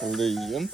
Клієнт.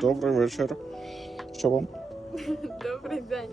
Добрий вечір. Що вам? Добрий день.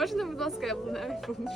Можна, будь ласка, яблуневий пунш?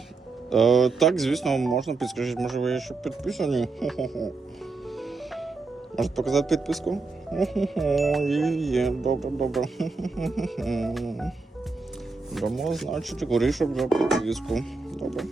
Е, так, звісно, можна підскажіть, може ви ще підписані? Можете показати підписку? Є, є, добре, добре. Дамо, значить, горішок за підписку. Добре.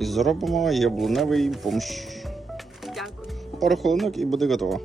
І зробимо яблуневий помш. Дякую. Пару хвилинок і буде готово.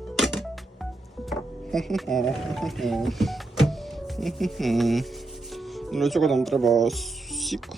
Для цього нам треба сік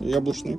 яблучний.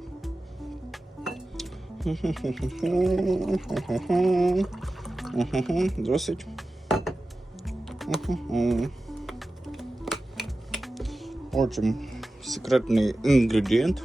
Досить. Отже, секретний інгредієнт.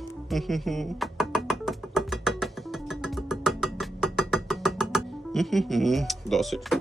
Досить.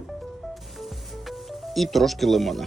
І трошки лимона.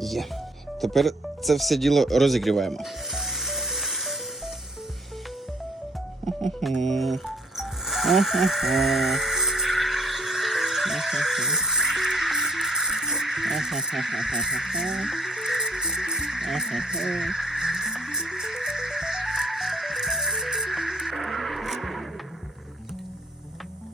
Є. Тепер це все діло розігріваємо.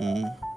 Mm-hmm.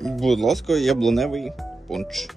Будь ласка, яблуневий пунч.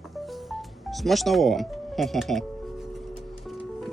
Смачного вам.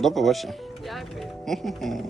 До побачення. Дякую.